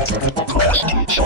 Prestige.